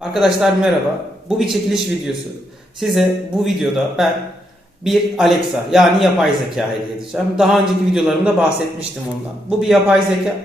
Arkadaşlar merhaba. Bu bir çekiliş videosu. Size bu videoda ben bir Alexa yani yapay zeka hediye edeceğim. Daha önceki videolarımda bahsetmiştim ondan. Bu bir yapay zeka.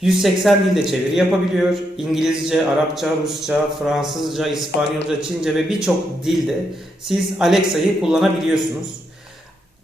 180 dilde çeviri yapabiliyor. İngilizce, Arapça, Rusça, Fransızca, İspanyolca, Çince ve birçok dilde siz Alexa'yı kullanabiliyorsunuz.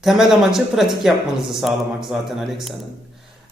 Temel amacı pratik yapmanızı sağlamak zaten Alexa'nın.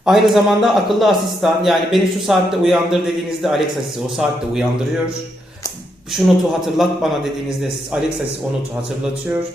Aynı zamanda akıllı asistan yani beni şu saatte uyandır dediğinizde Alexa sizi o saatte uyandırıyor. Şu notu hatırlat bana dediğinizde Alexa size o notu hatırlatıyor.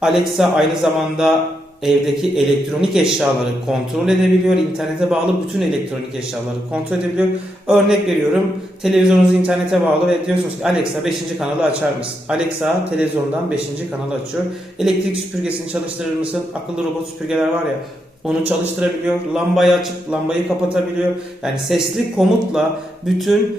Alexa aynı zamanda evdeki elektronik eşyaları kontrol edebiliyor. İnternete bağlı bütün elektronik eşyaları kontrol edebiliyor. Örnek veriyorum. Televizyonunuz internete bağlı ve diyorsunuz ki Alexa 5. kanalı açar mısın? Alexa televizyondan 5. kanalı açıyor. Elektrik süpürgesini çalıştırır mısın? Akıllı robot süpürgeler var ya onu çalıştırabiliyor. Lambayı açıp lambayı kapatabiliyor. Yani sesli komutla bütün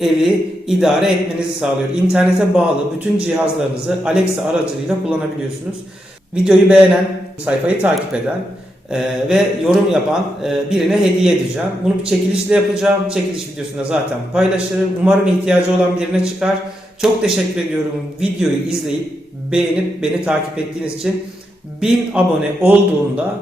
evi idare etmenizi sağlıyor. İnternete bağlı bütün cihazlarınızı Alexa aracılığıyla kullanabiliyorsunuz. Videoyu beğenen, sayfayı takip eden e, ve yorum yapan e, birine hediye edeceğim. Bunu bir çekilişle yapacağım. Çekiliş videosunda zaten paylaşırım. Umarım ihtiyacı olan birine çıkar. Çok teşekkür ediyorum videoyu izleyip beğenip beni takip ettiğiniz için. 1000 abone olduğunda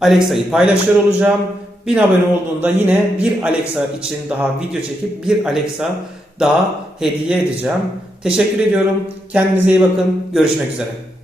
Alexa'yı paylaşıyor olacağım. 1000 abone olduğunda yine bir Alexa için daha video çekip bir Alexa daha hediye edeceğim. Teşekkür ediyorum. Kendinize iyi bakın. Görüşmek üzere.